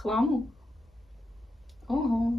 Хламу? Ого.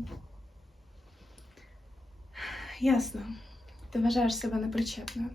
Ясно. Ти вважаєш себе непричетною.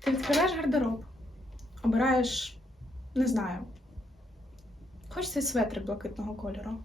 Ти відкриваєш гардероб, обираєш, не знаю, хоч цей светрик блакитного кольору,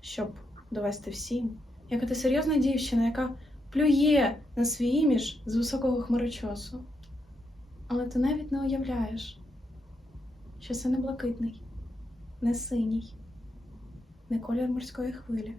щоб довести всім, яка ти серйозна дівчина, яка плює на свій імідж з високого хмарочосу. Але ти навіть не уявляєш, що це не блакитний, не синій, не колір морської хвилі.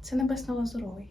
Це небесно-лазуровий.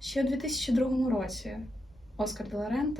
Ще у 2002 році Оскар де ла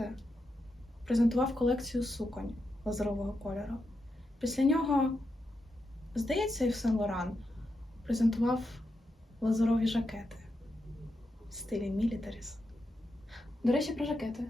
презентував колекцію суконь лазурового кольору. Після нього, здається, і Сен Лоран презентував лазурові жакети в стилі Мілітаріс. До речі, про жакети.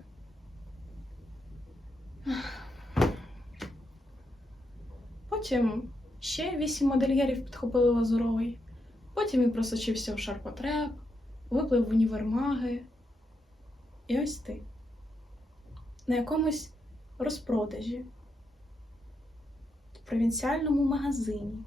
Потім ще вісім модельєрів підхопили лазуровий. Потім він просочився в шарпотреб, виплив в універмаги. І ось ти. На якомусь розпродажі в провінціальному магазині.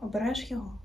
Обираєш його.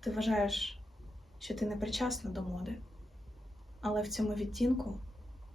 Ти вважаєш, що ти не причасна до моди, але в цьому відтінку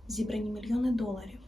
зібрані мільйони доларів,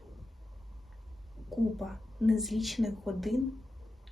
купа незлічених годин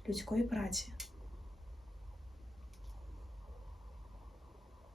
людської праці.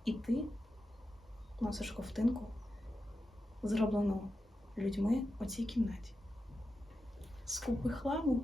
І ти носиш ковтинку, зроблену людьми у цій кімнаті. З купи хламу